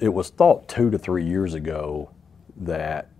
It was thought two to three years ago that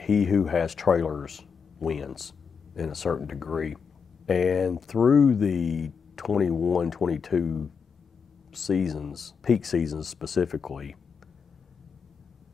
he who has trailers wins in a certain degree. And through the 21 22 seasons, peak seasons specifically,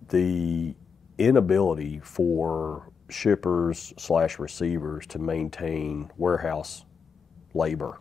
the inability for shippers slash receivers to maintain warehouse labor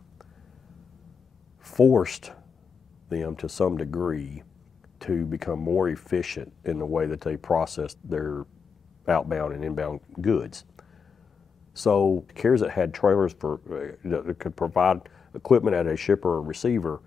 forced them to some degree to become more efficient in the way that they process their outbound and inbound goods. So carriers that had trailers for uh, that could provide equipment at a shipper or receiver,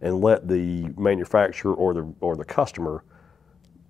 and let the manufacturer or the or the customer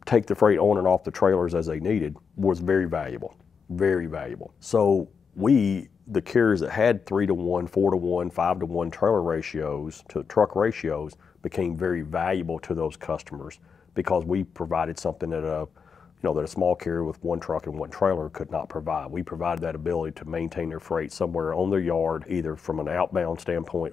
take the freight on and off the trailers as they needed was very valuable, very valuable. So we the carriers that had three to one, four to one, five to one trailer ratios to truck ratios became very valuable to those customers because we provided something that a you know that a small carrier with one truck and one trailer could not provide. We provided that ability to maintain their freight somewhere on their yard, either from an outbound standpoint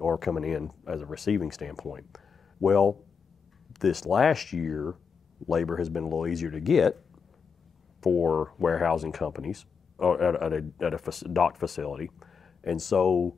or coming in as a receiving standpoint. Well, this last year, labor has been a little easier to get for warehousing companies or at, at a, at a dock facility, and so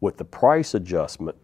with the price adjustment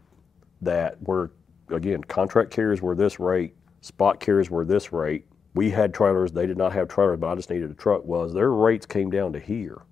that we're again contract carriers were this rate spot carriers were this rate. We had trailers, they did not have trailers, but I just needed a truck. Was their rates came down to here.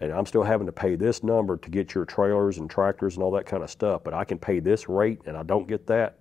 And I'm still having to pay this number to get your trailers and tractors and all that kind of stuff, but I can pay this rate and I don't get that.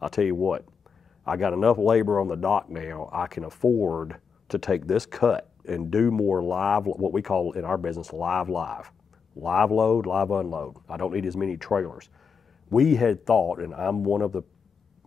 I'll tell you what, I got enough labor on the dock now, I can afford to take this cut and do more live, what we call in our business live live. Live load, live unload. I don't need as many trailers. We had thought, and I'm one of the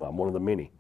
I'm one of the many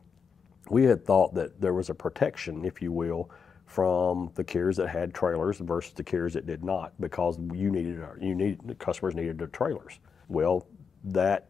we had thought that there was a protection, if you will, from the carriers that had trailers versus the carriers that did not, because you needed you needed, the customers needed the trailers. Well, that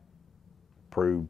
proved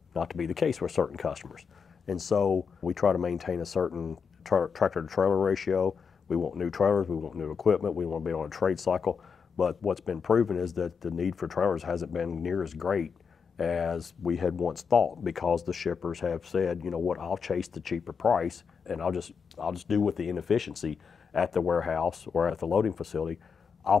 not to be the case with certain customers, and so we try to maintain a certain tra- tractor to trailer ratio. We want new trailers, we want new equipment, we want to be on a trade cycle. But what's been proven is that the need for trailers hasn't been near as great as we had once thought because the shippers have said, you know what, I'll chase the cheaper price and I'll just I'll just do with the inefficiency at the warehouse or at the loading facility. I'll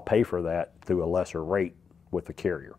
pay for that through a lesser rate with the carrier.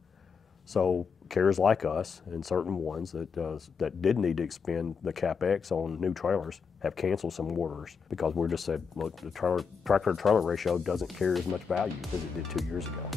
So carriers like us and certain ones that does that did need to expend the capex on new trailers have canceled some orders because we're just said, look, the trailer, tractor to trailer ratio doesn't carry as much value as it did two years ago.